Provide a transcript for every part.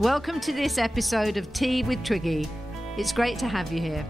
Welcome to this episode of Tea with Twiggy. It's great to have you here.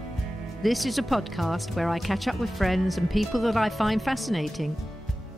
This is a podcast where I catch up with friends and people that I find fascinating.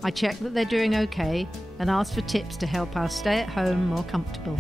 I check that they're doing okay and ask for tips to help us stay at home more comfortable.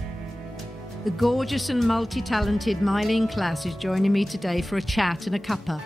The gorgeous and multi talented Myleene Klass is joining me today for a chat and a cuppa.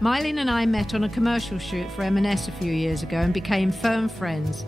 Myleene and I met on a commercial shoot for M&S a few years ago and became firm friends.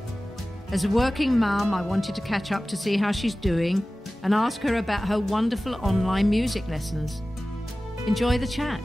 As a working mum, I wanted to catch up to see how she's doing and ask her about her wonderful online music lessons. Enjoy the chat.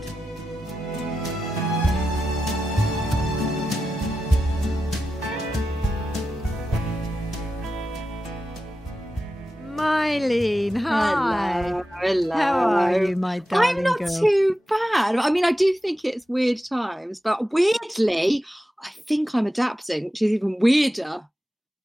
Myleene, hi. Hello, hello. How are you, my darling I'm not girl? too bad. I mean, I do think it's weird times, but weirdly, I think I'm adapting, which is even weirder.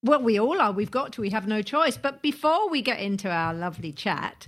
Well, we all are. We've got to. We have no choice. But before we get into our lovely chat,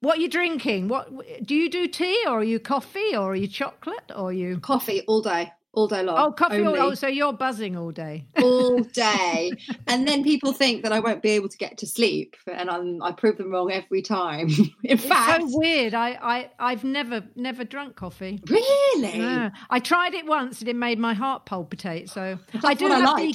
what are you drinking? What do you do? Tea or are you coffee or are you chocolate or are you? Coffee all day, all day long. Oh, coffee. All, oh, so you're buzzing all day. all day. and then people think that I won't be able to get to sleep, and I'm, I prove them wrong every time. In It's fact, so weird. I, I, I've never, never drunk coffee. really, No. I tried it once and it made my heart palpitate. So That's I do I like.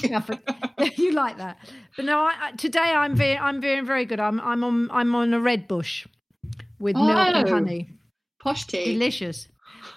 decaf. you like that? But no, I, today I'm very, I'm very, very good. I'm, I'm on, I'm on a red bush with milk and Oh. honey. posh tea. Delicious.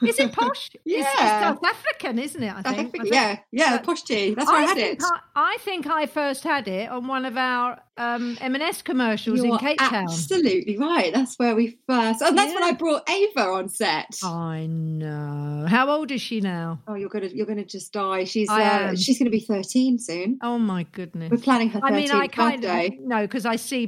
Is it posh? Yeah. It's, South African, isn't it? I I think. I think- yeah, yeah, posh tea. That's where I, had it. I, I think I first had it on one of our um, M&S commercials in You're Cape Town. absolutely right. That's where we first. And that's when I brought Ava on set. I know. How old is she now? Oh, you're gonna you're gonna just die. She's uh, she's gonna be 13 soon. Oh my goodness. We're planning her 13th I mean, I kind birthday. of no, because I see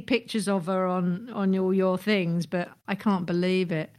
pictures of her on on all your things, but I can't believe it.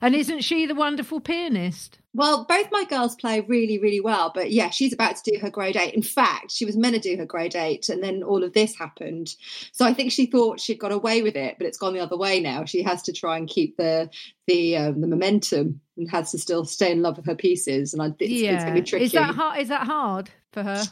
And isn't she the wonderful pianist? Well, both my girls play really, really well, but yeah, she's about to do her grade eight. In fact, she was meant to do her grade eight, and then all of this happened. So I think she thought she'd got away with it, but it's gone the other way now. She has to try and keep the the um, the momentum and has to still stay in love with her pieces. And I, it's, it's going to be tricky. Is that hard? Is that hard for her?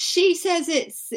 She says it's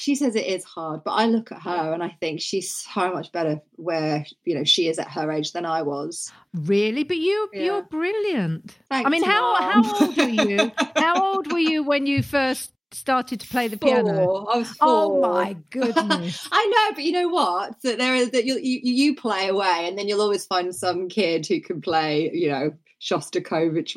she says it is hard but i look at her and i think she's so much better where you know she is at her age than i was Really? But you Yeah. you're brilliant. I mean, how how old were you? how old were you when you first started to play the piano? I was oh four. Oh my goodness. I know, but you know what? That there is that you, you you play away, and then you'll always find some kid who can play. You know, Shostakovich,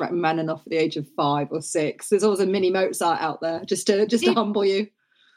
Rachmaninoff at the age of five or six. There's always a mini Mozart out there, just to just to humble you.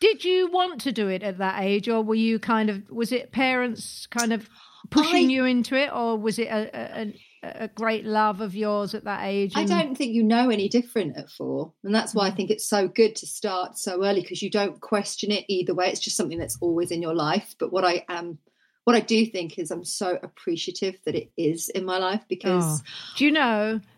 Did you want to do it at that age, or were you kind of was it parents kind of pushing I- you into it, or was it a, a, a, a great love of yours at that age? I don't think you know any different at four. And that's why I mm. think it's so good to start so early because you don't question it either way. It's just something that's always in your life. But what I am, what I do think is I'm so appreciative that it is in my life because oh. Do you know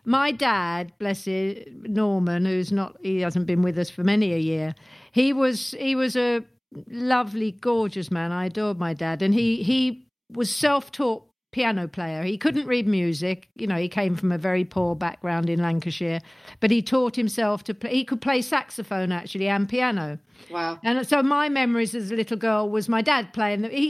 my dad, bless it, Norman, who's not he hasn't been with us for many a year. He was he was a lovely, gorgeous man. I adored my dad, and he he was self taught piano player. He couldn't read music. You know, he came from a very poor background in Lancashire, but he taught himself to play. He could play saxophone actually and piano. wow. And so my memories as a little girl was my dad playing. The, he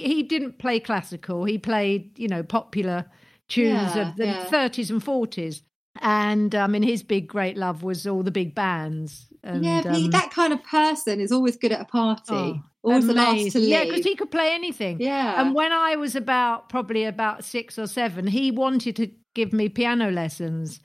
he didn't play classical. He played you know popular tunes Yeah, of the yeah. thirties and forties. And um, mean, his big great love was all the big bands. And, yeah, but he- um, that kind of person is always good at a party. oh, always the last to leave. Yeah, because he could play anything. Yeah. And when I was about probably about six or seven, he wanted to give me piano lessons.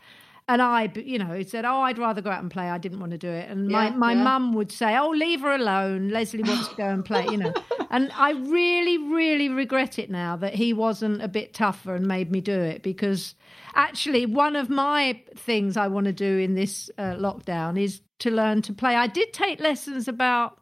And I, you know, he said, "Oh, I'd rather go out and play. I didn't want to do it." And my Yeah, my yeah. mum would say, "Oh, leave her alone. Lesley wants to go and play," you know. And I really, really regret it now that he wasn't a bit tougher and made me do it because actually one of my things I want to do in this uh, lockdown is to learn to play. I did take lessons about.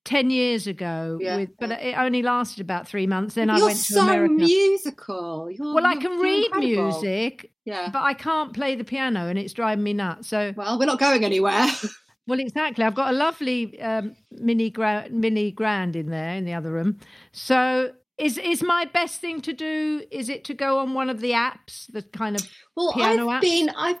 10 years ago Yeah, with but it only lasted about 3 months then I You're went to so America. musical. You're, well I can read incredible. music Yeah. but I can't play the piano and it's driving me nuts. So well, we're not going anywhere. well exactly I've got a lovely um, mini gra- mini grand in there in the other room. So is is my best thing to do is it to go on one of the apps the kind of Well, I've apps? been I've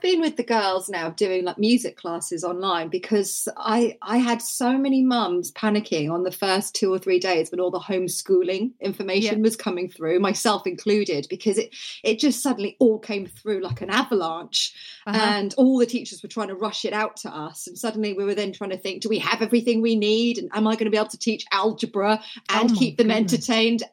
been with the girls now doing like music classes online because I I had so many mums panicking on the first two or three days when all the homeschooling information was coming through, myself included, because it it just suddenly all came through like an avalanche, Uh-huh. and all the teachers were trying to rush it out to us, and suddenly we were then trying to think, do we have everything we need, and am I going to be able to teach algebra and Oh keep them goodness. entertained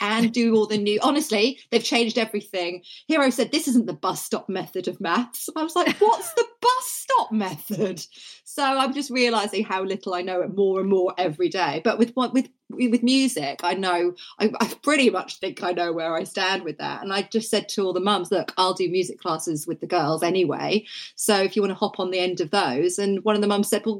and do all the new? Honestly, they've changed everything. Hero said, This isn't the bus stop method of maths. I was like, What's the bus stop method? So I'm just realizing how little I know it more and more every day. But with what with with music, I know I, I pretty much think I know where I stand with that. And I just said to all the mums, look, I'll do music classes with the girls anyway. So if you want to hop on the end of those, and one of the mums said, well,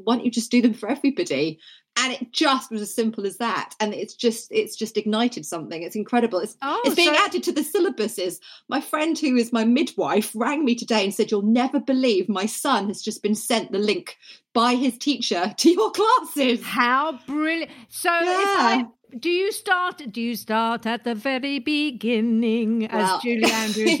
why don't you just do them for everybody? And it just was as simple as that and it's just it's just ignited something it's incredible it's Oh, it's being so- added to the syllabuses my friend who is my midwife rang me today and said you'll never believe my son has just been sent the link by his teacher to your classes How brilliant! So, if I, do you start? Do you start at the very beginning, as Well- Julie Andrews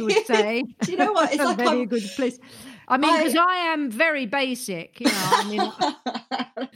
would say? Do you know what? It's a like very I'm- good place. I mean, I- because I, am very basic. You know, I mean,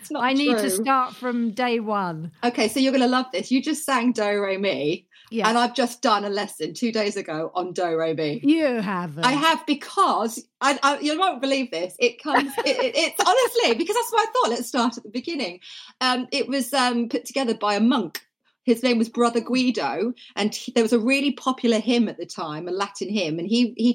It's not I need to start from day one. okay so you're going to love this you just sang do re mi Yeah, and i've just done a lesson two days ago on do re mi you haven't. I have because I, I you won't believe this. It comes. It, it, it's honestly because that's what I thought. Let's start at the beginning. Um, it was um, put together by a monk. His name was Brother Guido, and he- there was a really popular hymn at the time, a Latin hymn, and he he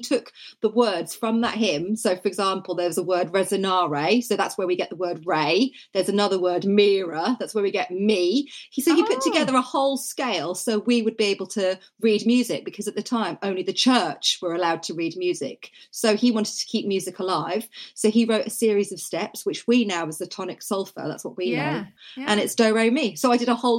took the words from that hymn. So, for example, there's a word resonare, so that's where we get the word ray. There's another word mira, that's where we get me. He so he put Oh. together a whole scale so we would be able to read music because at the time only the church were allowed to read music. So he wanted to keep music alive. So he wrote a series of steps, which we now as the tonic sol-fa. That's what we yeah, know, yeah. and it's do re mi. So I did a whole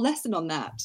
lesson on that.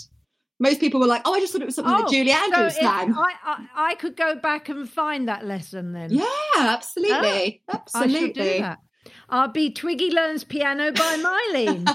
Most people were like, "Oh, I just thought it was something that Oh, Julie so Andrews if sang." I, I, I could go back and find that lesson then. Yeah, absolutely, ah, I absolutely. that. I'll be Twiggy Learns Piano by Myleene.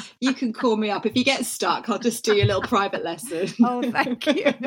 you can call me up if you get stuck. I'll just do your little private lesson. Oh, thank you.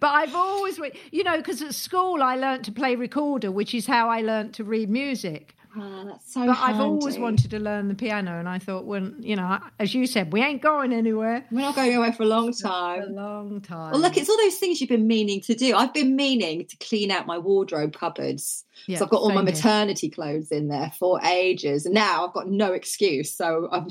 but I've always, you know, because at school I learnt to play recorder, which is how I learnt to read music. Ah, that's so But I've always wanted to learn the piano, and I thought, well, you know, as you said, we ain't going anywhere. We're not going away for a long time. A long time. Well, look, it's all those things you've been meaning to do. I've been meaning to clean out my wardrobe cupboards. Yeah, so I've got all my same here. maternity clothes in there for ages. And now I've got no excuse. So I'm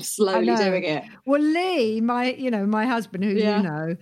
slowly doing it. Well, Lee, my, you know, my husband, who Yeah. you know,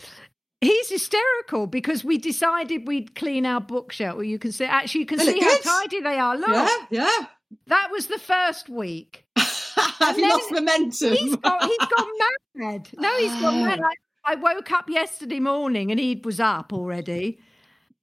he's hysterical because we decided we'd clean our bookshelf. Well, you can see, actually, you can They see how tidy they are. Look, Yeah, yeah. That was the first week. Have you lost momentum? He's got, he's gone mad. No, he's gone mad. Oh. I, I woke up yesterday morning and he was up already.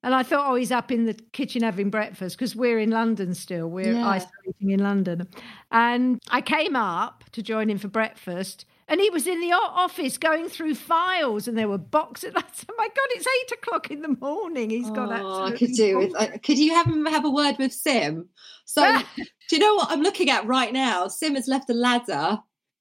And I thought, oh, he's up in the kitchen having breakfast because we're in London still. We're Yeah. isolating in London. And I came up to join him for breakfast. And he was in the office going through files, and there were boxes. I said, "My God, it's eight o'clock in the morning. He's got Oh, I could do with. bonkers." uh, Could you have him have a word with Sim? So, do you know what I'm looking at right now? Sim has left a ladder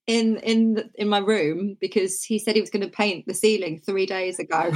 in in the, in my room because he said he was going to paint the ceiling three days ago.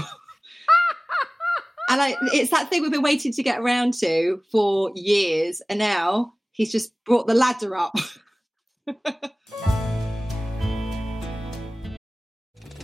and I, it's that thing we've been waiting to get around to for years, and now he's just brought the ladder up.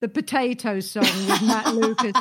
the potato song with Matt Lucas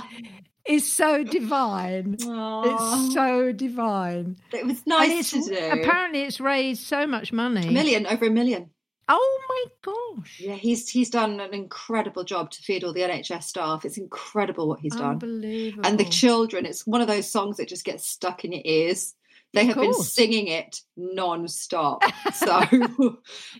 is so divine. Aw. It's so divine. It was nice to do. apparently, it's raised so much money. a million, over a million. Oh my gosh! Yeah, he's he's done an incredible job to feed all the NHS staff. It's incredible what he's done. Unbelievable. And the children, it's one of those songs that just gets stuck in your ears. They Of have been singing it non-stop. So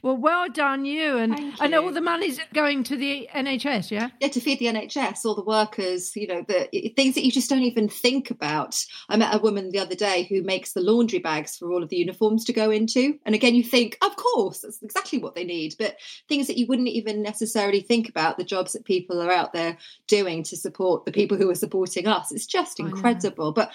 well, well done you, and Thank and all the money's going to the NHS. Yeah. yeah, to feed the NHS, all the workers, you know, the things that you just don't even think about. I met a woman the other day who makes the laundry bags for all of the uniforms to go into. And again, you think, of course, that's exactly what they need. But things that you wouldn't even necessarily think about, the jobs that people are out there doing to support the people who are supporting us. It's just incredible. But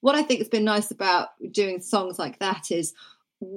what I think has been nice about doing songs like that is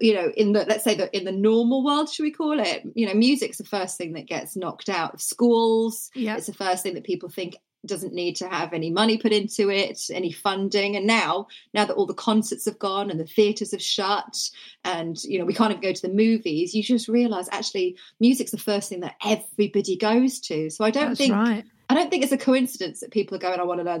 you know in the let's say that in the normal world should we call it you know music's the first thing that gets knocked out of schools Yeah. it's the first thing that people think doesn't need to have any money put into it any funding and now now that all the concerts have gone and the theaters have shut and you know we can't even go to the movies you just realize actually music's the first thing that everybody goes to so i don't That's think right. I don't think it's a coincidence that people are going, I want to learn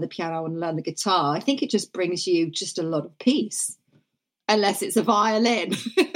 the piano, I want to learn the guitar. I think it just brings you just a lot of peace. Unless it's a violin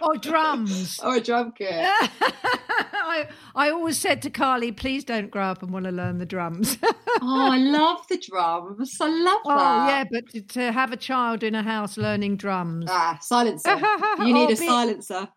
or drums. or a drum kit. I, I always said to Carly, please don't grow up and want to learn the drums. Oh, I love the drums. I love oh, that. yeah, but to, to have a child in a house learning drums. Ah, silencer. You need a be- silencer.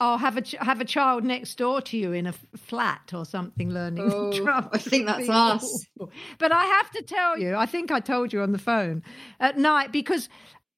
I'll have a ch- have a child next door to you in a f- flat or something learning Oh, drums. I think that's us. awful. But I have to tell you, I think I told you on the phone at night because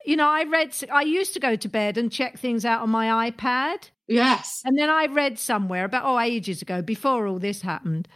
you know I read. I used to go to bed and check things out on my iPad, Yes. and then I read somewhere about oh ages ago, before all this happened,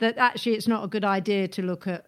that actually it's not a good idea to look at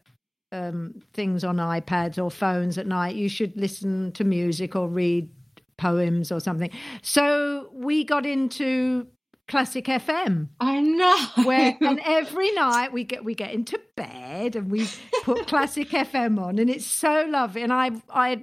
um, things on iPads or phones at night. You should listen to music or read poems or something. So we got into classic FM I know. where and every night we get we get into bed and we put classic FM on and it's so lovely and I I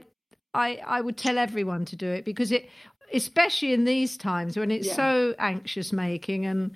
I I would tell everyone to do it because it especially in these times when it's Yeah. so anxious making and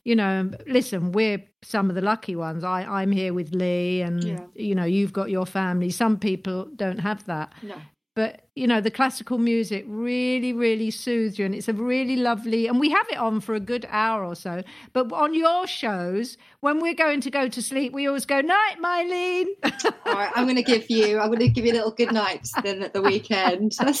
you know listen we're some of the lucky ones I I'm here with Lee and Yeah. you know you've got your family some people don't have that no. but you know the classical music really really soothes you and it's a really lovely and we have it on for a good hour or so but on your shows when we're going to go to sleep we always go night myleene All right, I'm going to give you. I'm going to give you a little good night then at the weekend. That's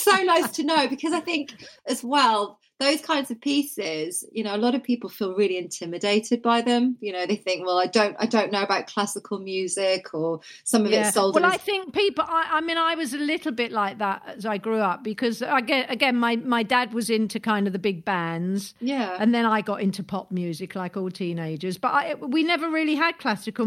so nice to know because I think as well those kinds of pieces. You know, a lot of people feel really intimidated by them. You know, they think, well, I don't, I don't know about classical music or some of it's sold. Well, I think people. I, I mean, I was a little bit like that as I grew up because again, again, my my dad was into kind of the big bands, yeah, and then I got into pop music like all teenagers. But I, we never really had classical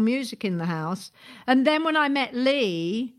music in the house. And then when I met Lee,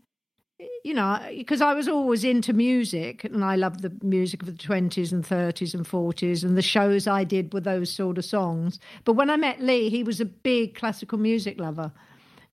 you know, because I was always into music and I loved the music of the 20s and 30s and 40s, and the shows I did were those sort of songs. But when I met Lee, he was a big classical music lover.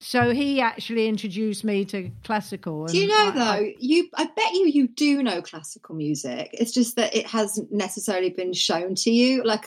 So he actually introduced me to classical. Do you know I- though? You, I bet you, you do know classical music. It's just that it hasn't necessarily been shown to you. Like,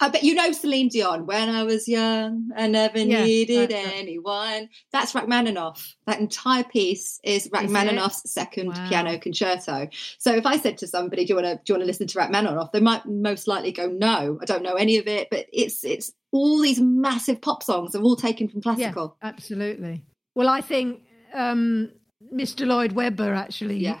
I bet you know Celine Dion. When I was young, I never Yeah, needed that's anyone. That's Rachmaninoff. That entire piece is Rachmaninoff's second Wow. piano concerto. So if I said to somebody, "Do you want to, do you want to listen to Rachmaninoff?" They might most likely go, "No, I don't know any of it." But it's it's all these massive pop songs are all taken from classical. Yeah, absolutely. Well, I think um, Mr. Lloyd Webber actually Yeah,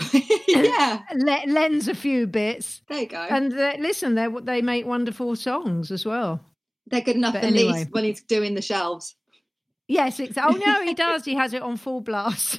yeah. le- lends a few bits. There you go. And they, listen, they they make wonderful songs as well. They're good enough But for anyway. Lee when he's doing the shelves. Yes, it's, oh no, he does. He has it on full blast.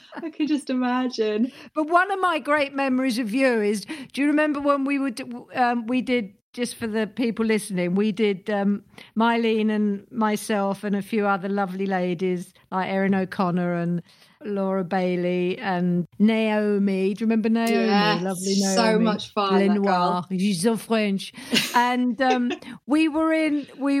I can just imagine. but one of my great memories of you is: Do you remember when we would um, we did just for the people listening, we did um, Myleene and myself and a few other lovely ladies like Erin O'Connor and Laura Bailey and Naomi. Do you remember Naomi? Yes, Lovely Naomi. so much fun, Lenoir. She's so French. and um, we were in we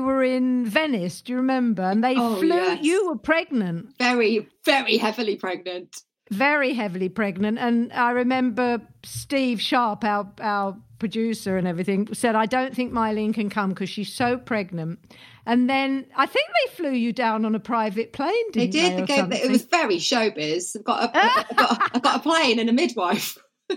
were in Venice. Do you remember? And they Oh, flew. yes. You were pregnant Very, very heavily pregnant. very heavily pregnant. And I remember Steve Sharp, our our producer and everything, said, "I don't think Myleene can come because she's so pregnant." And then I think they flew you down on a private plane. They Didn't did. They, They gave, it was very showbiz. I've got a, I've got, I've got a plane and a midwife. You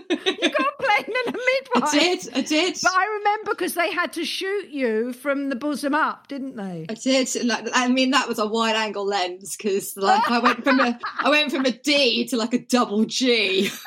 got a plane and a I midwife. I did. I did. But I remember because they had to shoot you from the bosom up, didn't they? I did. Like, I mean, that was a wide angle lens because, like, I went from a, I went from a D to like a double G.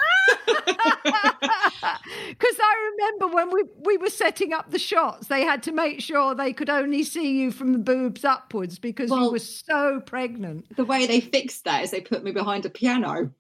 Because I remember when we, we were setting up the shots, they had to make sure they could only see you from the boobs upwards because you were so pregnant. The way they fixed that is they put me behind a piano.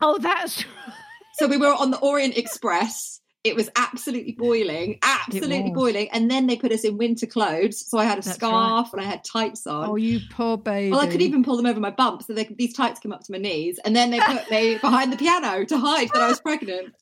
Oh, that's So we were on the Orient Express. It was absolutely boiling, absolutely boiling. And then they put us in winter clothes. So I had a That's scarf and I had tights on. Oh, you poor baby. Well, I could even pull them over my bump, so they, these tights came up to my knees, and then they put me behind the piano to hide that I was pregnant.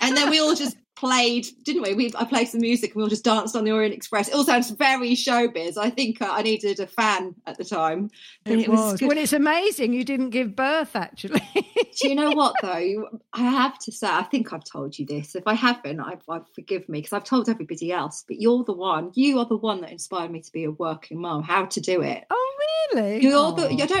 And then we all just played, didn't we? We I played some music and we all just danced on the Orient Express. It all sounds very showbiz. I think uh, I needed a fan at the time. but It, was. good. Well, it's amazing you didn't give birth, actually. Do you know what though? I have to say, I think I've told you this. If I haven't, I, I forgive me because I've told everybody else. But you're the one. You are the one that inspired me to be a working mum. How to do it. oh, really? You're the. I don't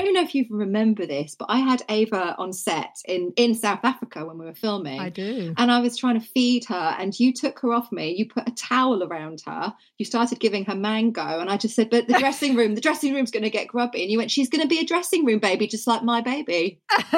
even know if you remember this, but I had Ava on set in, in South Africa when we were filming. I do. And I was trying to feed her, and you took her off me. You put a towel around her. You started giving her mango, and I just said, "But the dressing room, the dressing room's going to get grubby." And you went, "She's going to be a dressing room baby, just like my baby."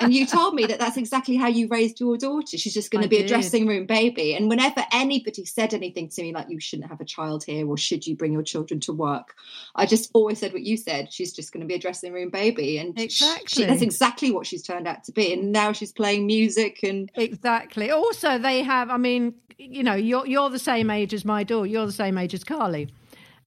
and you told me that that's exactly how you raised your daughter. She's just going to be did. a dressing room baby. And whenever anybody said anything to me like you shouldn't have a child here or should you bring your children to work, I just always said what you said. She's just going to be a dressing room baby, and she- Exactly. that's exactly what she's turned out to be. And now she's playing music and Exactly. Also, they have. I mean, you know, you're you're the same age as my daughter. You're the same age as Carly,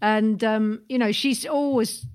and um, you know, she's always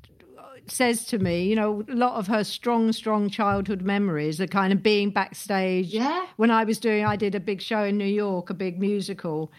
says to me, you know, a lot of her strong, strong childhood memories are kind of being backstage. Yeah. When I was doing, I did a big show in New York, a big musical.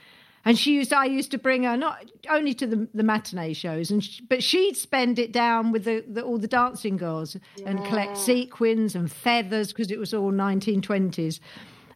And she used, I used to bring her not only to the, the matinee shows, and sh but she'd spend it down with the, the all the dancing girls and collect sequins and feathers because it was all 1920s.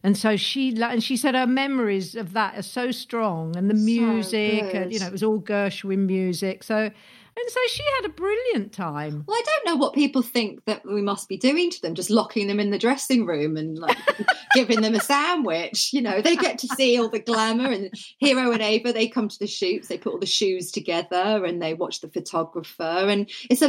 And so she and she said her memories of that are so strong, and the music, and you know, it was all Gershwin music. So, and so she had a brilliant time. Well, I don't know what people think that we must be doing to them, just locking them in the dressing room and like giving them a sandwich. You know, they get to see all the glamour and Hero and Ava, they come to the shoots, they put all the shoes together and they watch the photographer. And it's a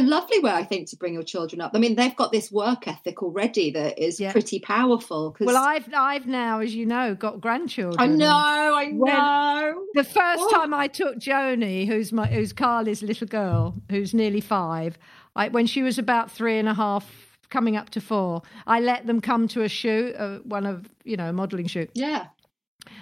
lovely way, I think, to bring your children up. I mean, they've got this work ethic already that is Yeah. pretty powerful. 'cause- Well, I've I've now, as you know, got grandchildren. I know, I know. The first Oh. time I took Joni, who's my who's Carly's little girl, who's nearly five, I, when she was about three and a half, coming up to four, I let them come to a shoot, uh, one of you know a modelling shoot, Yeah.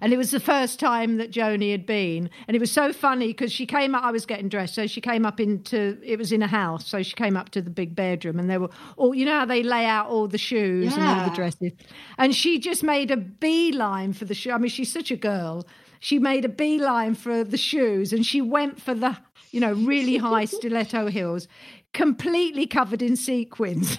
and it was the first time that Joni had been, and it was so funny because she came up. I was getting dressed, so she came up into. It was in a house, so she came up to the big bedroom, and there were all. You know how they lay out all the shoes and all the dresses, and she just made a beeline for the shoe. I mean, she's such a girl. She made a beeline for the shoes, and she went for the, you know, really high stiletto heels, completely covered in sequins.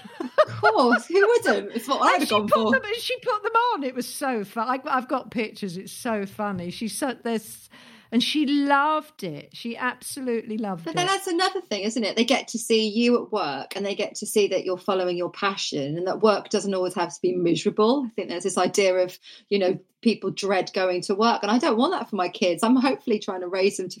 Of course. Who wouldn't? It's what I'd have she gone put for. them. She put them on. It was so fun. I, I've got pictures. It's so funny. She so there's, and she loved it. She absolutely loved But it. then that's another thing, isn't it? They get to see you at work and they get to see that you're following your passion and that work doesn't always have to be miserable. I think there's this idea of, you know, people dread going to work. And I don't want that for my kids. I'm hopefully trying to raise them to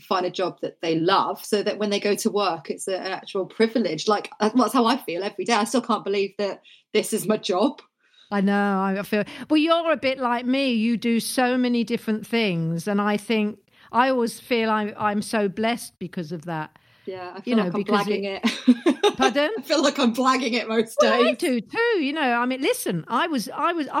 find a job that they love so that when they go to work, it's an actual privilege. Like, that's how I feel every day. I still can't believe that this is my job. I know. I feel well. You're a bit like me. You do so many different things, and I think I always feel I'm I'm so blessed because of that. Yeah, I feel You know, like I'm blagging it. Pardon? I feel like I'm blagging it most Well, I days. do too. You know, I mean, listen, I was I was I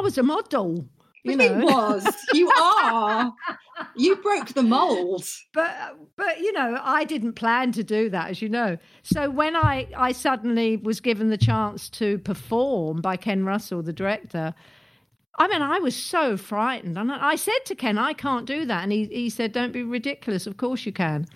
was a model. You You know, was. You are. you broke the mold. But but you know, I didn't plan to do that, as you know. So when I I suddenly was given the chance to perform by Ken Russell, the director. I mean, I was so frightened. And I said to Ken, I can't do that. And he, he said, Don't be ridiculous. Of course you can.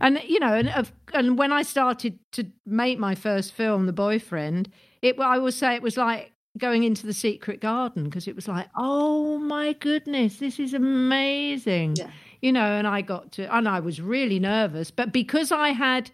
And, you know, and, and when I started to make my first film, The Boyfriend, it, I would say it was like going into the secret garden because it was like, oh my goodness, this is amazing. Yeah. You know, and I got to, and I was really nervous, but because I had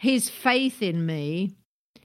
his faith in me,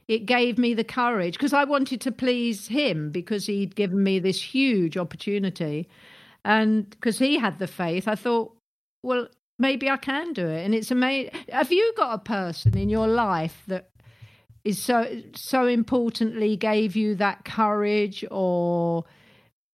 it gave me the courage because I wanted to please him because he'd given me this huge opportunity. And because he had the faith, I thought, well, maybe I can do it. And it's amazing. Have you got a person in your life that is so so importantly gave you that courage or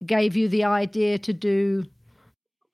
gave you the idea to do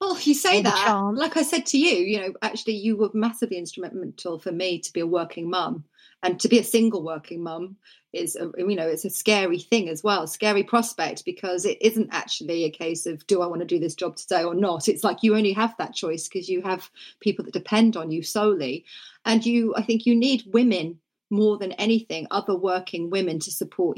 well, if you say that. Like I said to you, you know, actually, you were massively instrumental for me to be a working mum and to be a single working mum is a, you know it's a scary thing as well scary prospect because it isn't actually a case of do i want to do this job today or not? It's like you only have that choice because you have people that depend on you solely. And you i think you need women more than anything other working women to support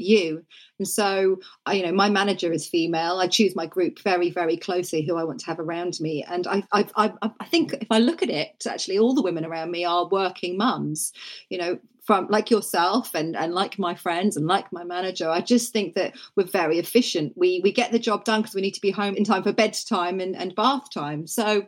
you. And so you know my manager is female. I choose my group very very closely who i want to have around me. And i i i, I think if i look at it actually all the women around me are working mums. You know from like yourself and and like my friends and like my manager i just think that we're very efficient we we get the job done because we need to be home in time for bedtime and, and bath time so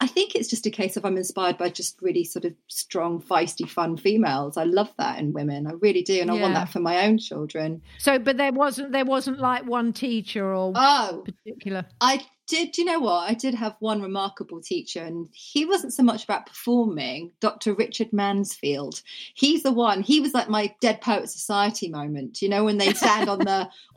I think it's just a case of I'm inspired by just really sort of strong, feisty, fun females. I love that in women. I really do, and yeah. I want that for my own children. So, but there wasn't there wasn't like one teacher or oh particular. I did you know what? I did have one remarkable teacher, and he wasn't so much about performing. Dr. Richard Mansfield. He's the one. He was like my Dead Poet Society moment. You know when they stand on the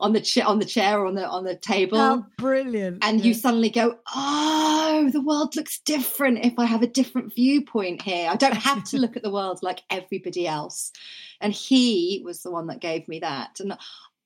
on the chair on the chair or on the on the table. How brilliant! And yeah. you suddenly go, oh, the world looks different if I have a different viewpoint here. I don't have to look at the world like everybody else. And he was the one that gave me that. And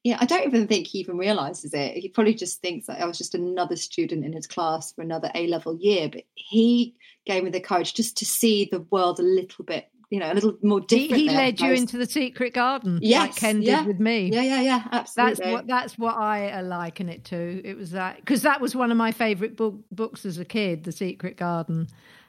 yeah, I don't even think he even realizes it. He probably just thinks that oh, I was just another student in his class for another A level year. But he gave me the courage just to see the world a little bit, you know, a little more different. He, he led you into the secret garden, yes, like Ken yeah. did with me. Yeah, yeah, yeah, absolutely. That's what that's what I liken it to. It was that because that was one of my favorite book, books as a kid, The Secret Garden,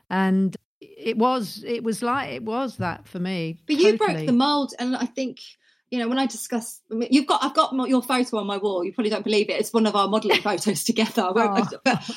and it was it was like it was that for me. But totally. you broke the mold, and I think you know, when I discuss, you've got, I've got your photo on my wall. You probably don't believe it. It's one of our modelling photos together. Oh. But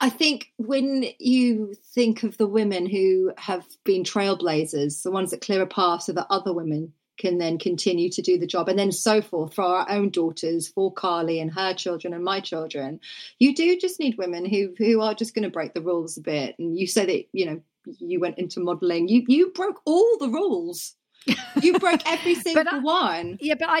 I think when you think of the women who have been trailblazers, the ones that clear a path so that other women can then continue to do the job, and then so forth for our own daughters, for Carly and her children and my children, you do just need women who who are just going to break the rules a bit. And you say that you know you went into modelling, you you broke all the rules you broke every single I, one. Yeah, but I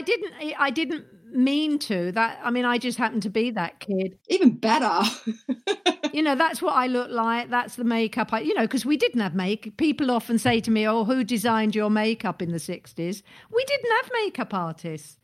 didn't. I didn't mean to. That I mean, I just happened to be that kid. Even better. you know, that's what I look like. That's the makeup. I, you know, because we didn't have make. People often say to me, "Oh, who designed your makeup in the '60s?" We didn't have makeup artists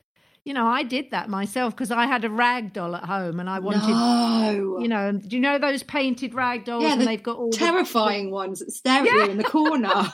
you know, I did that myself because I had a rag doll at home and I wanted, no. you know, do you know those painted rag dolls? Yeah, and they've got all terrifying the, ones that stare at yeah. you in the corner.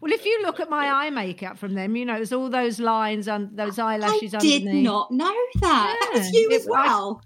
well, if you look at my eye makeup from them, you know, there's all those lines and those eyelashes. I did not know that. Yeah. That was you as well.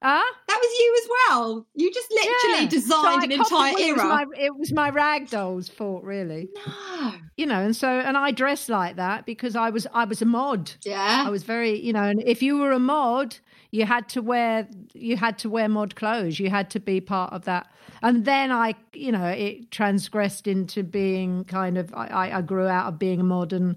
I, Huh? That was you as well. You just literally yeah. designed so an entire era. It was, my, it was my rag doll's fault, really. No. You know, and so and I dressed like that because I was I was a mod. Yeah. I was very, you know, and if you were a mod, you had to wear you had to wear mod clothes. You had to be part of that. And then I, you know, it transgressed into being kind of I, I grew out of being a mod and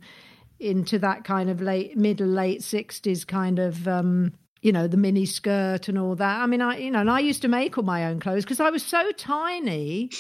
into that kind of late middle late sixties kind of um you know the mini skirt and all that. I mean i you know and i used to make all my own clothes because i was so tiny.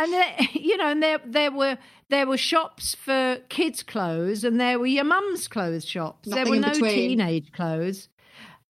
And there, you know and there there were there were shops for kids clothes and there were your mum's clothes shops. Nothing there were no between. teenage clothes.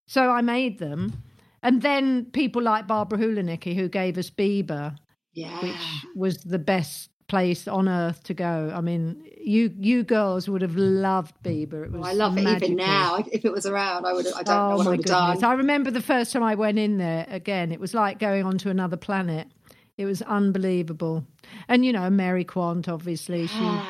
So i made them. And then people like barbara hulanicki who gave us Biba yeah. which was the best place on earth to go. I mean, you you girls would have loved Biba. It was I love magical. it even now. If it was around, I would. I don't oh, know what I would have done. I remember the first time I went in there. Again, it was like going onto another planet. It was unbelievable. And you know, Mary Quant, obviously, she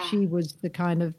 she was the kind of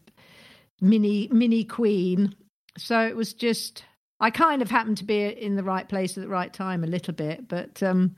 mini mini queen. So it was just I kind of happened to be in the right place at the right time a little bit, but um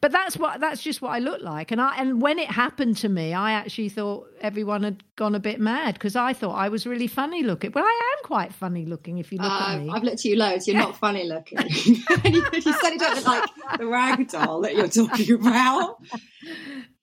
but that's what that's just what I look like. And I and when it happened to me, I actually thought everyone had gone a bit mad because I thought I was really funny looking. Well, I am quite funny looking if you look Uh, at me. I've looked at you loads. You're not funny looking. you said you don't look like the rag doll that you're talking about.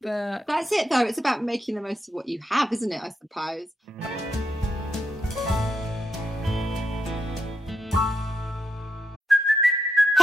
but That's it, though. It's about making the most of what you have, isn't it? I suppose.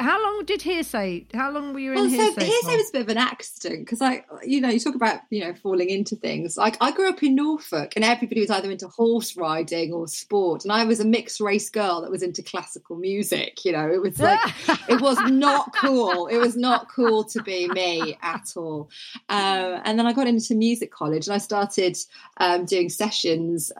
How long did Hear'Say? How long were you in Well, so Hear'Say? Hear'Say was a bit of an accident because I, you know, you talk about you know falling into things. Like I grew up in Norfolk, and everybody was either into horse riding or sport, and I was a mixed race girl that was into classical music. You know, it was like it was not cool. It was not cool to be me at all. Um, and then I got into music college, and I started um, doing sessions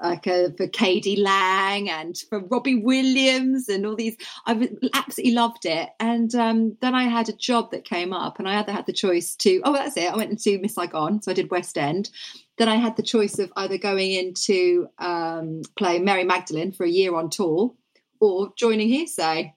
like uh, for K.D. Lang and for Robbie Williams and all these. I absolutely loved it. And um, then I had a job that came up, and I either had the choice to, oh, that's it. I went into Miss Saigon, so I did West End. Then I had the choice of either going into um, play Mary Magdalene for a year on tour or joining Hear'Say.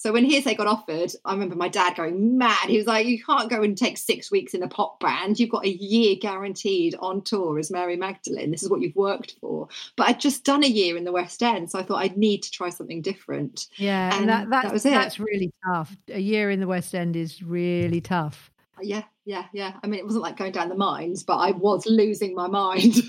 So when Hear'Say got offered, I remember my dad going mad. He was like, "You can't go and take six weeks in a pop band. You've got a year guaranteed on tour as Mary Magdalene. This is what you've worked for." But I'd just done a year in the West End, so I thought I'd need to try something different. Yeah, and, that, that was it. That's really tough. A year in the West End is really tough. Yeah, yeah, yeah. I mean, it wasn't like going down the mines, but I was losing my mind.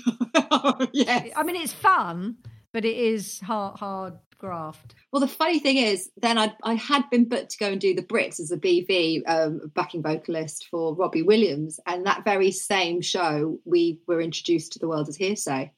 yes. I mean, it's fun, but it is hard, hard graft. Well, the funny thing is, then I I had been booked to go and do the Brits as a BV um, backing vocalist for Robbie Williams, and that very same show we were introduced to the world as Hear'Say.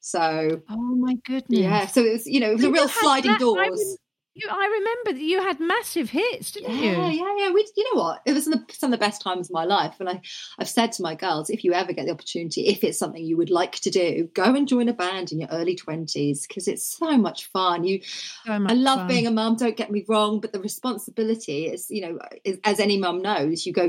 So Oh my goodness! yeah, so it was you know it was a real sliding that- doors. You, I remember that you had massive hits, didn't Yeah, you? yeah, yeah. We, you know what? It was the, some of the best times of my life, and I, I've said to my girls, if you ever get the opportunity, if it's something you would like to do, go and join a band in your early twenties because it's so much fun. You, So much I love fun. being a mum. Don't get me wrong, but the responsibility is, you know, is, as any mum knows, you go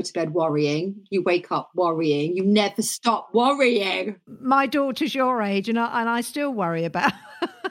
to bed worrying, you wake up worrying, you never stop worrying. My daughter's your age, and I and I still worry about.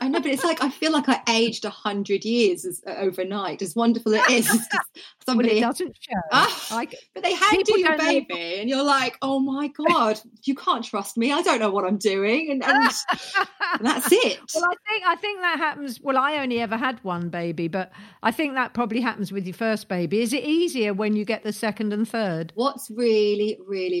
I know, but it's like I feel like I aged a hundred years as, uh, overnight. As wonderful it is, just well, somebody it doesn't show. Ah, I, But they hand you your baby, and you're like, "Oh my god, you can't trust me. I don't know what I'm doing," and, and, and that's it. Well, I think I think that happens. Well, I only ever had one baby, but I think that probably happens with your first baby. Is it easier when you get the second and third? What's really, really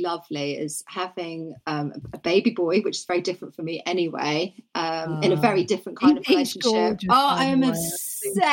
lovely is having um, a baby boy, which is very different for me anyway, um, in a very different kind of He- he's relationship. gorgeous, oh, I am way.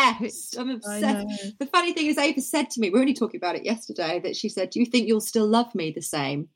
Obsessed. I'm obsessed. The funny thing is, Ava said to me, we were only talking about it yesterday, that she said, Do you think you'll still love me the same?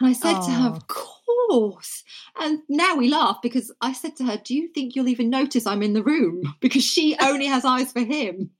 And I said to her, Oh. Of course. And now we laugh because I said to her, Do you think you'll even notice I'm in the room? Because she only has eyes for him.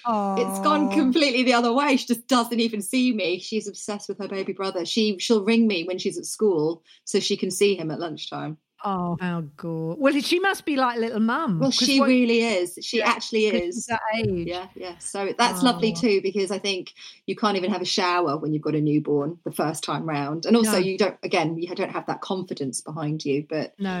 It's gone completely the other way. She just doesn't even see me. She's obsessed with her baby brother. She she'll ring me when she's at school so she can see him at lunchtime. Oh, how good. Well, she must be like little mum. Well, she what- really is. She actually 'cause she's is. that age. Yeah, yeah. So that's lovely Oh. too because I think you can't even have a shower when you've got a newborn the first time round, and also No. you don't. Again, you don't have that confidence behind you. But No,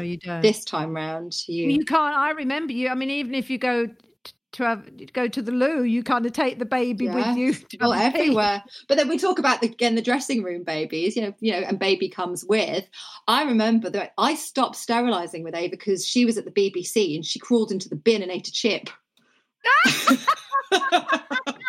you don't. this time round, you. you can't. I remember you. I mean, even if you go to have go to the loo, you kind of take the baby Yeah. with you. to well a everywhere but then we talk about the, again the dressing room babies you know you know and baby comes with i remember that i stopped sterilizing with ava because she was at the bbc and she crawled into the bin and ate a chip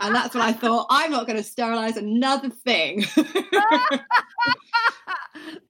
and that's when i thought i'm not going to sterilize another thing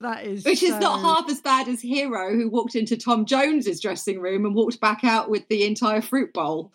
that is which is not half as bad as hero who walked into tom jones's dressing room and walked back out with the entire fruit bowl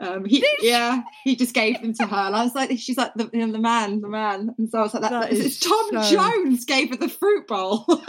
Um, he, yeah, he just gave them to her, and I was like, she's like the, you know, the man, the man, and so I was like, that, That is Tom so- Jones gave her the fruit bowl.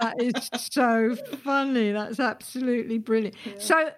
that is so funny. That's absolutely brilliant. So,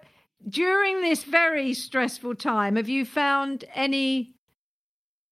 during this very stressful time, have you found any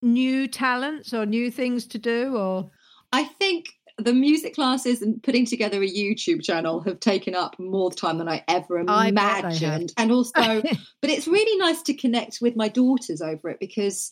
new talents or new things to do? Or I think the music classes and putting together a YouTube channel have taken up more time than I ever I bet they have. imagined. And also, but it's really nice to connect with my daughters over it because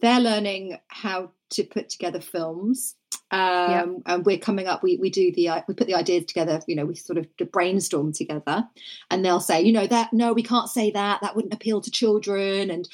they're learning how to put together films. Um, and we're coming up. We we do the uh, we put the ideas together. You know, we sort of brainstorm together, and they'll say, you know, that no, we can't say that. That wouldn't appeal to children. And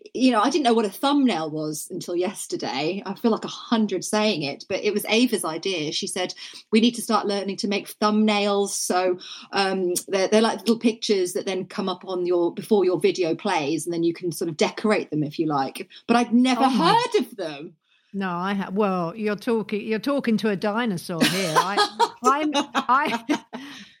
you know, I didn't know what a thumbnail was until yesterday. I feel like a hundred saying it, but it was Ava's idea. She said we need to start learning to make thumbnails. So um, they're, they're like little pictures that then come up on your before your video plays, and then you can sort of decorate them if you like. But I'd never Oh heard of them. No, I have. Well, you're talking. You're talking to a dinosaur here. I, I'm. I,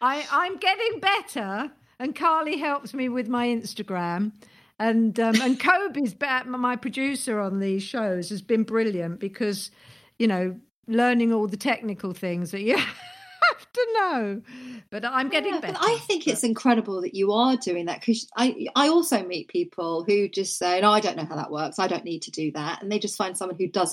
I. I'm getting better, and Carly helps me with my Instagram. And um, and Kobe's my producer on these shows has been brilliant because, you know, learning all the technical things that you have to know. But I'm getting Yeah, better. But I think it's incredible that you are doing that because I I also meet people who just say, "No, I don't know how that works. I don't need to do that," and they just find someone who does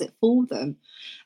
it for them.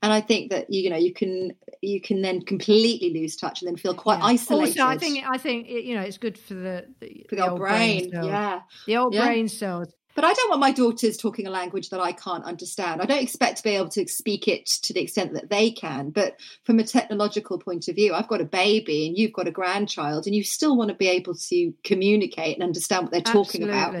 And I think that you know you can you can then completely lose touch and then feel quite Yeah. isolated. Also, I think I think you know it's good for the, the, for the your old brain, cells. yeah. the old Yeah. brain cells. But I don't want my daughters talking a language that I can't understand. I don't expect to be able to speak it to the extent that they can. But from a technological point of view, I've got a baby and you've got a grandchild, and you still want to be able to communicate and understand what they're talking about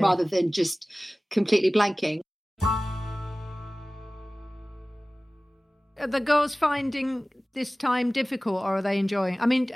rather than just completely blanking. Are the girls finding this time difficult, or are they enjoying? I mean,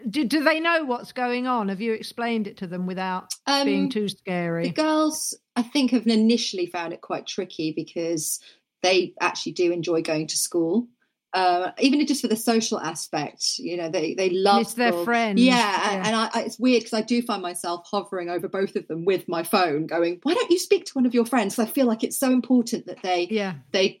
do, do they know what's going on? Have you explained it to them without being too scary? The girls, I think, have initially found it quite tricky because they actually do enjoy going to school. Uh, even just for the social aspect, you know, they they love Miss their friends, Yeah, yeah. and I, I, it's weird because I do find myself hovering over both of them with my phone, going, "Why don't you speak to one of your friends?" So I feel like it's so important that they Yeah, they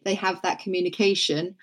they have that communication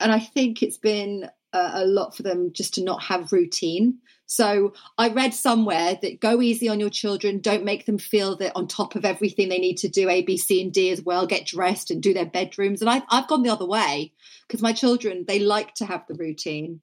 and i think it's been a, a lot for them just to not have routine so i read somewhere that go easy on your children don't make them feel that on top of everything they need to do a b c and d as well get dressed and do their bedrooms and i've, I've gone the other way because my children they like to have the routine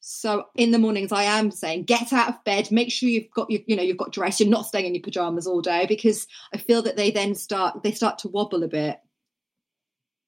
so in the mornings i am saying get out of bed make sure you've got your, you know you've got dressed you're not staying in your pajamas all day because i feel that they then start they start to wobble a bit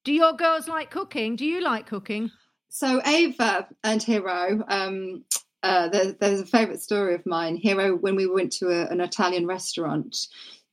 Do your girls like cooking? Do you like cooking? So Ava and Hero, um, uh, there, there's a favourite story of mine. Hero, when we went to a, an Italian restaurant,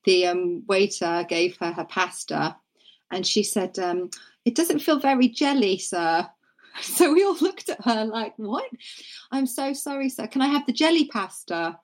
the um, waiter gave her her pasta, and she said, um, "It doesn't feel very jelly, sir." So we all looked at her like, "What?" I'm so sorry, sir. Can I have the jelly pasta?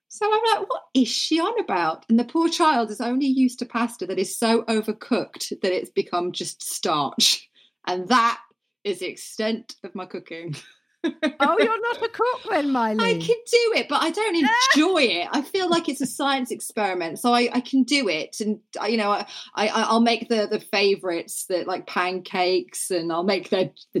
So I'm like, what is she on about? And the poor child is only used to pasta that is so overcooked that it's become just starch. And that is the extent of my cooking. Oh, you're not a cook then, Miley. I can do it, but I don't enjoy it. I feel like it's a science experiment, so I, I can do it, and I- you know, I, I I'll make the the favourites that like pancakes, and I'll make the the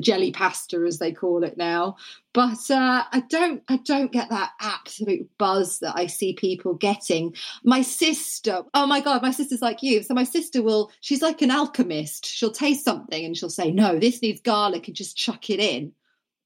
jelly pasta as they call it now. But uh, I don't I don't get that absolute buzz that I see people getting. My sister, oh my god, my sister's like you. So my sister will, she's like an alchemist. She'll taste something and she'll say, no, this needs garlic, and just chuck it in.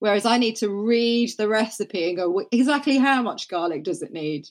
Whereas I need to read the recipe and go, exactly how much garlic does it need?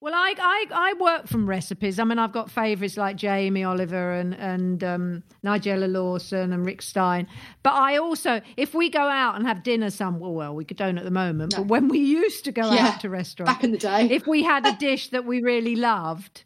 Well, I, I I work from recipes. I mean, I've got favourites like Jamie Oliver and and um, Nigella Lawson and Rick Stein. But I also, if we go out and have dinner somewhere, well, we don't at the moment. No. But when we used to go Yeah, out to restaurants, Back in the day. if we had a dish that we really loved,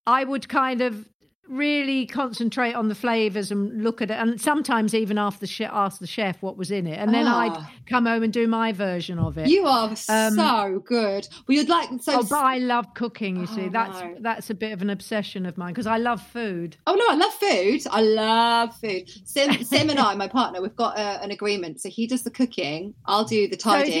I would kind of really concentrate on the flavors and look at it, and sometimes even ask the chef, ask the chef what was in it, and then Ah. I'd come home and do my version of it. You are Um, so good. Well, you'd like so. Oh, but I love cooking. You see, Oh, that's no. that's a bit of an obsession of mine because I love food. Oh no, I love food. I love food. Sim, Sim and I, my partner, we've got uh, an agreement. So he does the cooking. I'll do the So is tidying.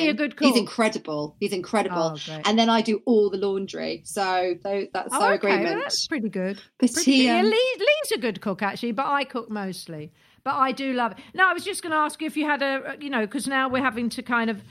he a good cook? He's incredible. He's incredible. Oh, and then I do all the laundry. So that's Oh, our okay, well, agreement. that's pretty good. But Pretty he, good. Yeah, um, Lee, Lee's a good cook actually, but I cook mostly. But I do love it. No, I was just going to ask you if you had a, you know, because now we're having to kind of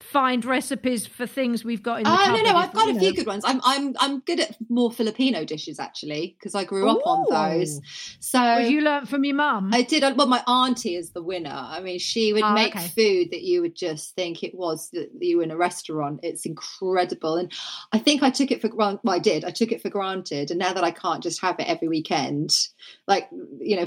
find recipes for things we've got in the Oh no, no, I've got a few good ones. I'm I'm I'm good at more Filipino dishes actually because I grew up on those. So Well, you learnt from your mum. I did. Uh, well, my auntie is the winner. I mean, she would Oh, make okay. food that you would just think it was that you were in a restaurant. It's incredible, and I think I took it for granted. Well, I did. I took it for granted, and now that I can't just have it every weekend, like you know,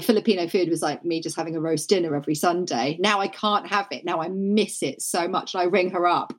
Filipino food was like me just having a roast dinner every Sunday. Now I can't have it. Now I miss it so much, and I ring her up.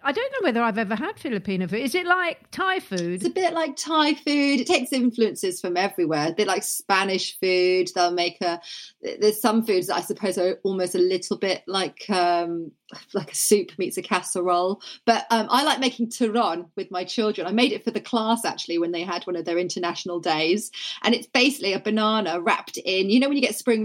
I don't know whether I've ever had Filipino food. Is it like Thai food? It's a bit like Thai food. It takes influences from everywhere. A bit like Spanish food. They'll make a. There's some foods that I suppose are almost a little bit like um, like a soup meets a casserole. But um, I like making turon with my children. I made it for the class actually when they had one of their international days, and it's basically a banana wrapped in. You know when you get spring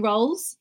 rolls.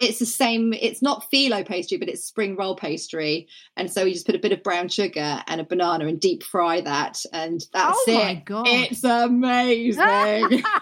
It's the same. It's not phyllo pastry, but it's spring roll pastry. And so you just put a bit of brown sugar and a banana and deep fry that, and that's Oh it. my God. It's amazing.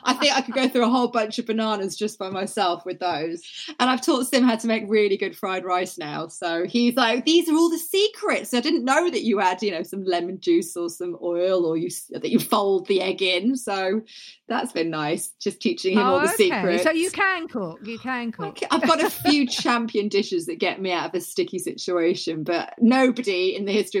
I think I could go through a whole bunch of bananas just by myself with those. And I've taught Sim how to make really good fried rice now. So he's like, these are all the secrets. I didn't know that you add, you know, some lemon juice or some oil or you that you fold the egg in. So that's been nice, just teaching him all the Oh, okay. secrets. So you can cook. You can cook. I've got a few champion dishes that get me out of a sticky situation, but nobody in the history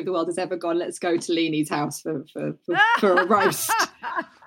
of the world has ever gone, let's go to Leanie's house for, for, for, for a roast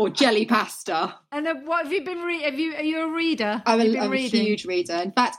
or jelly pasta. And what have you been? Re- have you? Are you a reader? I'm, a, I'm a huge reader. In fact,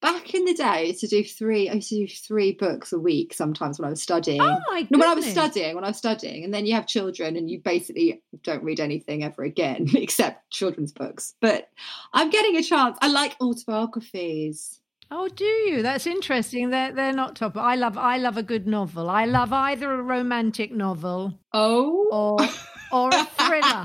back in the day, I used to do three, I used to do three books a week sometimes when I was studying. Oh my No, when I was studying, when I was studying, and then you have children and you basically don't read anything ever again except children's books. But I'm getting a chance. I like autobiographies. Oh, do you? That's interesting. They're they're not top. I love I love a good novel. I love either a romantic novel Oh, or or a thriller.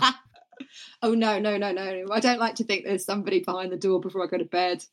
oh no, no, no, no! I don't like to think there's somebody behind the door before I go to bed.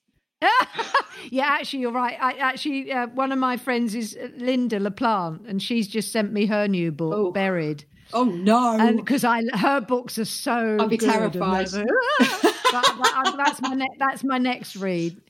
yeah, actually, you're right. I actually uh, one of my friends is uh, Lynda La Plante, and she's just sent me her new book, Oh. Buried. Oh no! and because I her books are so I'll be terrified. but, but that's my ne- that's my next read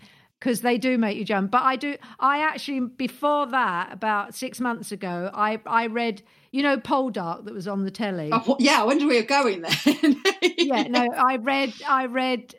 because they do make you jump. But I do I actually before that about six months ago I I read you know Poldark that was on the telly. Oh, yeah, I wonder where you're going then. Yeah, no, I read I read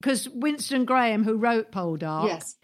because Winston Graham who wrote Poldark. Yes.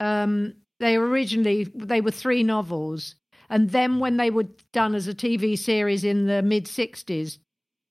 um, they originally they were three novels, and then when they were done as a TV series in the mid '60s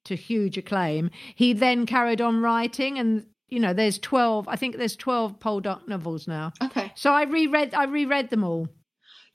to huge acclaim, he then carried on writing, and you know, there's twelve. I think there's twelve Poldark novels now. Okay. So I reread I reread them all.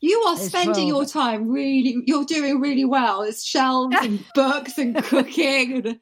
You are There's spending 12. your time really. You're doing really well. It's shelves and books and cooking. And,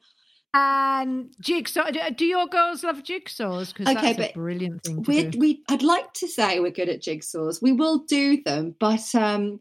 And jigsaw. Do do your girls love jigsaws? Because Okay, that's but a brilliant thing to we we I'd like to say we're good at jigsaws. We will do them, but um,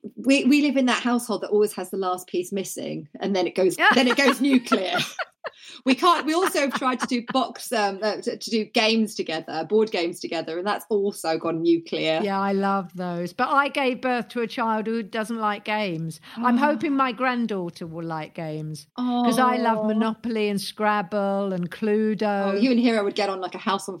we we live in that household that always has the last piece missing, and then it goes then it goes nuclear. we can't. We also have tried to do box um uh, to, to do games together, board games together, and that's also gone nuclear. Yeah, I love those. But I gave birth to a child who doesn't like games. I'm hoping my granddaughter will like games because I love Oh. Monopoly and Scrabble and Cluedo. Oh, you and Hero would get on like a house on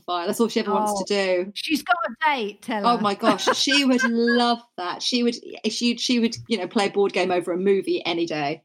fire. That's all she ever wants to do. She's got a date. Tell her. Oh my gosh, she would love that. She would she she would you know play a board game over a movie any day.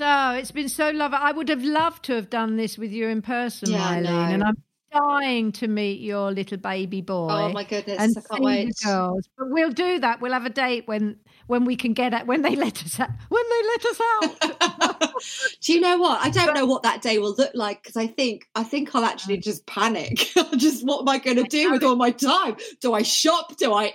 So it's been so lovely. I would have loved to have done this with you in person, Yeah, Eileen, and I'm dying to meet your little baby boy. Oh my goodness, and I can't wait. the girls. But we'll do that. We'll have a date when when we can get it when they let us out. When they let us out. Do Do you know what? I don't know what that day will look like because I think I think I'll actually oh. just panic. just what am I going to do with all my time? Do I shop? Do I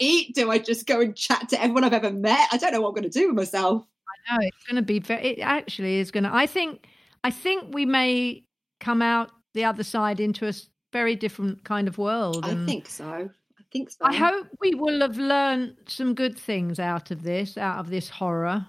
eat? Do I just go and chat to everyone I've ever met? I don't know what I'm going to do with myself. Know it's going to be very. It actually is going to. I think. I think we may come out the other side into a very different kind of world. I think so. I think so. I hope we will have learned some good things out of this, out of this horror.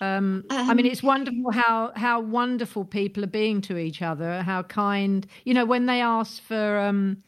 Um, um, I mean, it's wonderful how how wonderful people are being to each other. How kind, you know, when they ask for um,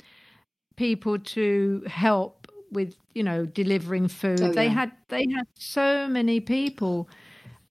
people to help with, you know, delivering food, oh, they had they had so many people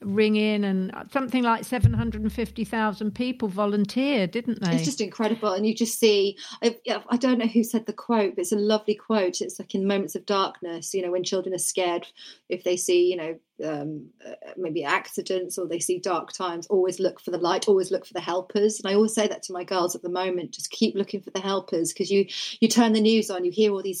ring in and something like 750,000 people volunteered, didn't they? It's just incredible. And you just see, I, I, don't know who said the quote, but it's a lovely quote. It's like in moments of darkness, you know, when children are scared, if they see, you know, um, uh, maybe accidents or they see dark times, always look for the light, always look for the helpers. And I always say that to my girls at the moment: just keep looking for the helpers because you you turn the news on, you hear all these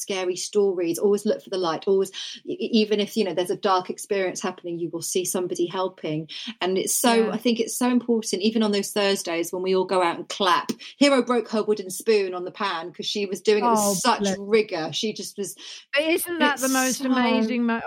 scary stories. Always look for the light. Always, even if you know there's a dark experience happening, you will see somebody helping. And it's so yeah. I think it's so important, even on those Thursdays when we all go out and clap. Hero broke her wooden spoon on the pan because she was doing it with oh, such bless. rigor. She just was. But isn't that the most so... amazing? Mo-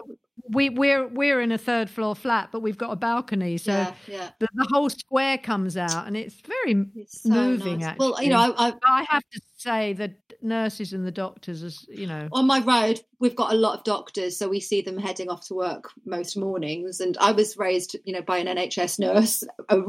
we we're we're in a third floor flat, but we've got a balcony, so yeah, yeah. The, the, whole square comes out, and it's very it's so moving. Nice. Actually, well, you know, I, I, I have to say the nurses and the doctors, as you know, on my road, we've got a lot of doctors, so we see them heading off to work most mornings. And I was raised, you know, by an NHS nurse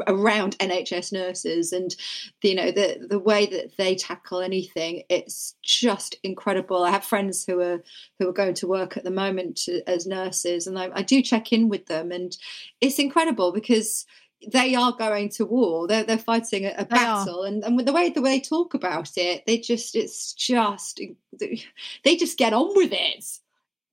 around NHS nurses, and you know the the way that they tackle anything, it's just incredible. I have friends who are who are going to work at the moment as nurses, and I, I do check in with them, and it's incredible because they are going to war. They're they're fighting a, a battle, and and the way the way they talk about it, they just it's just they just get on with it.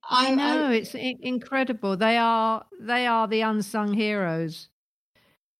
I, I know I, it's incredible. They are they are the unsung heroes.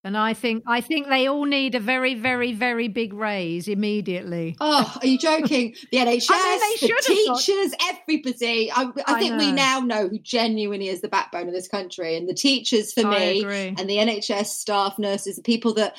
And I think I think they all need a very, very, very big raise immediately. Oh, are you joking? The NHS, I mean, the teachers, everybody. I, I, I think know. we now know who genuinely is the backbone of this country, and the teachers for me, and the NHS staff, nurses, the people that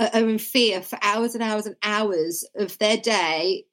are in fear for hours and hours and hours of their day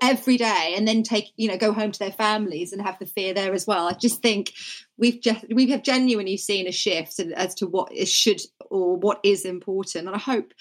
every day and then take you know go home to their families and have the fear there as well. I just think we've just we have genuinely seen a shift as to what is should or what is important. And i hope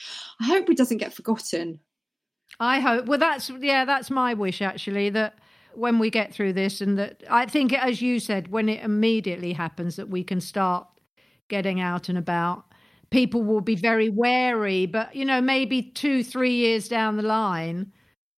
i hope it doesn't get forgotten. I hope well that's yeah that's my wish actually that when we get through this and that i think as you said when it immediately happens that we can start getting out and about people will be very wary but you know maybe 2 3 years down the line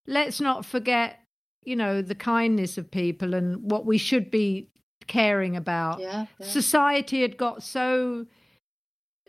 let's not forget, you know, the kindness of people and what we should be caring about. Yeah, yeah. Society had got so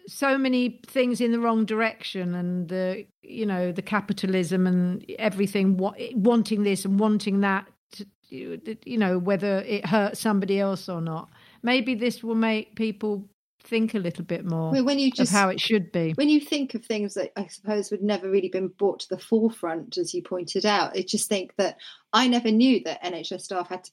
so many things in the wrong direction and the you know the capitalism and everything wanting this and wanting that to, you know whether it hurts somebody else or not maybe this will make people think a little bit more when you just, of how it should be. When you think of things that I suppose would never really been brought to the forefront, as you pointed out, I just think that I never knew that NHS staff had to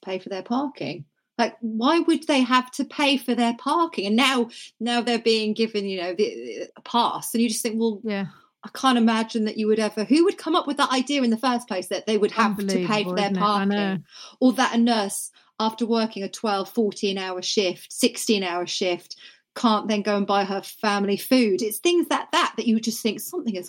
pay for their parking. Like, why would they have to pay for their parking? And now, now they're being given, you know, the, a pass, and you just think, well, yeah. I can't imagine that you would ever. Who would come up with that idea in the first place that they would have to pay for their parking, or that a nurse after working a 12, 14 hour shift, 16 hour shift can't then go and buy her family food. It's things like that that you just think something has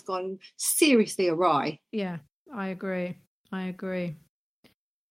gone seriously awry. Yeah, I agree. I agree.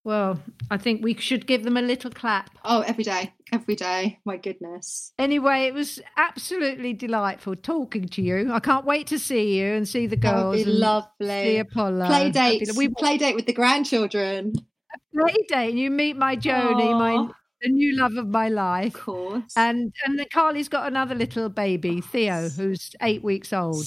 Well, I think we should give them a little clap. Oh, every day, every day. My goodness. Anyway, it was absolutely delightful talking to you. I can't wait to see you and see the girls. That would be lovely. See Apollo. Play date. We play date with the grandchildren. A play date, and you meet my Joni, Aww. my the new love of my life. Of course. And and then Carly's got another little baby, Theo, who's eight weeks old.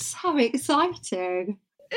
So exciting. Eh,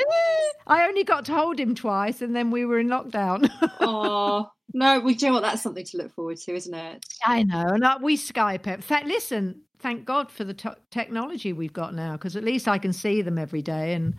I only got to hold him twice and then we were in lockdown. oh, no, we do. What that's something to look forward to, isn't it? I know. And we Skype it. Listen, thank God for the technology we've got now because at least I can see them every day and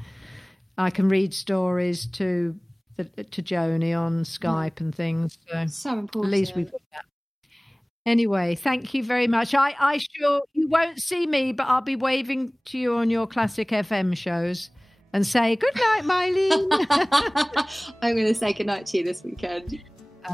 I can read stories to the, to Joni on Skype and things. So, so important. At least we've got that. Anyway, thank you very much. I, I sure you won't see me, but I'll be waving to you on your classic FM shows and say good night, Myleene. I'm going to say good night to you this weekend.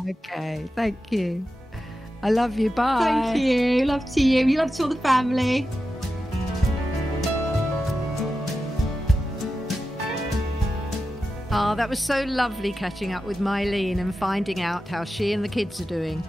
Okay, thank you. I love you. Bye. Thank you. Love to you. You love to all the family. Oh, that was so lovely catching up with Myleene and finding out how she and the kids are doing.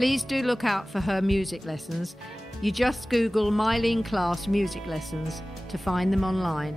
Please do look out for her music lessons. You just Google Myleene Klass music lessons to find them online.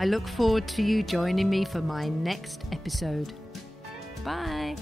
I look forward to you joining me for my next episode. Bye.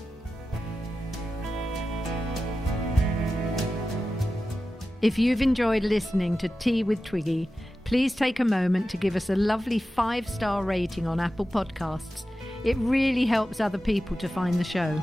If you've enjoyed listening to Tea with Twiggy, please take a moment to give us a lovely five star rating on Apple Podcasts. It really helps other people to find the show.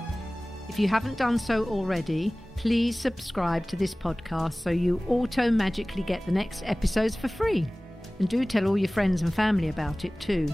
If you haven't done so already, please subscribe to this podcast so you auto magically get the next episodes for free. And do tell all your friends and family about it too.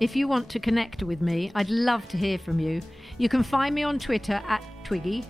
If you want to connect with me, I'd love to hear from you. You can find me on Twitter at Twiggy,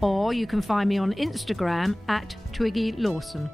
or you can find me on Instagram at Twiggy Lawson.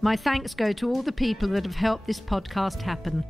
My thanks go to all the people that have helped this podcast happen.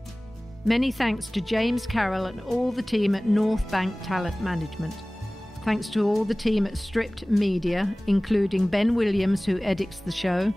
Many thanks to James Carroll and all the team at Northbank Talent Management. Thanks to all the team at Stripped Media, including Ben Williams, who edits the show,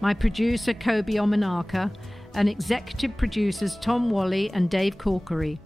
my producer Kobe Omanaka, and executive producers Tom Wally and Dave Corkery.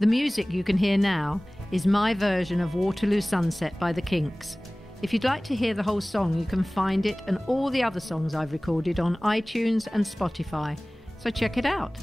The music you can hear now is my version of Waterloo Sunset by the Kinks. If you'd like to hear the whole song, you can find it and all the other songs I've recorded on iTunes and Spotify, so check it out.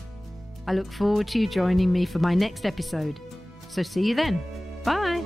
I look forward to you joining me for my next episode. So see you then. Bye.